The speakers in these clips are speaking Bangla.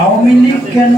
আওয়ামী লীগ কেন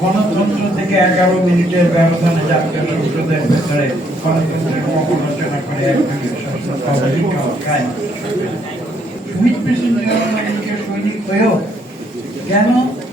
গণতন্ত্র থেকে এগারো মিনিটের ব্যবধানে জাতীয় সংসদের ভেতরে গণতন্ত্রের করে সৈনিক হয়েও কেন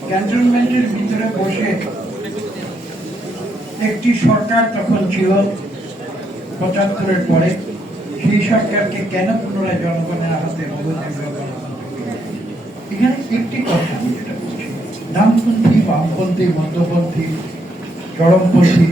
ক্যান্টনমেন্টের ভিতরে বসে একটি সরকার তখন ছিল পঁচাত্তরের পরে, সেই সরকারকে কেন পুনরায় জনগণের হাতে? এখানে একটি কথা বামপন্থী মধ্যপন্থী, চরমপন্থী,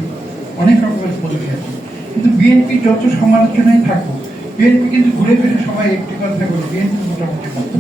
অনেক রকমের পন্থী আছে। কিন্তু বিএনপি যত সমালোচনায় থাকুক, বিএনপি কিন্তু ঘুরে ফিরে সবাই একটি কথা বলে, বিএনপি মোটামুটি মত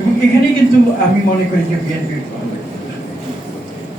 এবং এখানে কিন্তু আমি মনে করি যে বিএনপি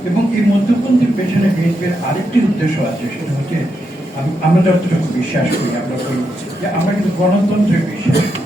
এবং এই মধ্যপন্থীর পেছনে বিএনপির আরেকটি উদ্দেশ্য আছে, সেটা হচ্ছে আম- আমরা যতটুকু বিশ্বাস করি, আমরা বলি যে আমরা কিন্তু গণতন্ত্রে বিশ্বাস করি।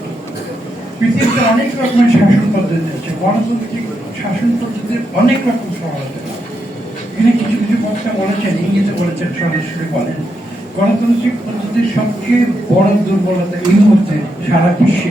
পৃথিবীতে অনেক রকমের গণতান্ত্রিক শাসন পদ্ধতির অনেক রকম সমালোচনা। এখানে কিছু কিছু বক্তা বলেছেন ইঙ্গিতে বলেছেন, সরাসরি বলেন। গণতান্ত্রিক পদ্ধতির সবচেয়ে বড় দুর্বলতা এই মুহূর্তে সারা বিশ্বে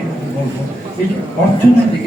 এই অর্থনৈতিক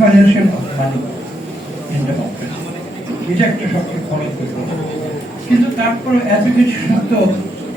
মানি ইন ডেমোক্রেসি এটা একটা সবচেয়ে বড় কিন্তু তারপরে এত কিছু সত্ত্বেও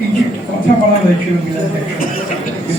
এই কথা বলা হয়েছিল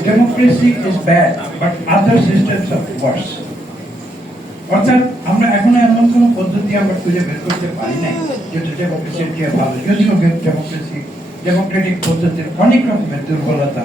democracy is bad but other systems worse অর্থাৎ আমরা এখনও এমন কোনো পদ্ধতি আমরা খুঁজে বের করতে পারি যেটা ডেমোক্রেসির চেয়ে ভালো। যদিও ডেমোক্রেসি ডেমোক্রেটিক পদ্ধতির অনেক রকমের দুর্বলতা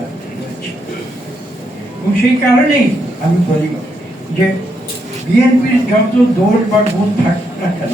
এবং সেই কারণেই আমি বলি যে বিএনপির যত দৌড় বা গুণ থাকুক না কেন,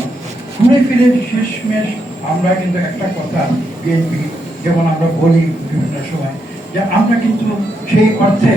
ঘুরে ফিরে শেষমেশ আমরা কিন্তু একটা কথা বিএনপি, যেমন আমরা বলি বিভিন্ন সময় যে আমরা কিন্তু সেই অর্থে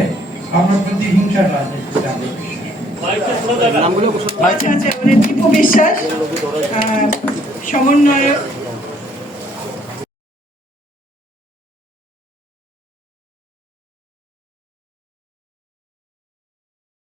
আমরা প্রতিহিংসার রাজনীতিতে আমরা বিশ্বাস করি আচ্ছা আচ্ছা মানে দীপু বিশ্বাস সমন্বয়ক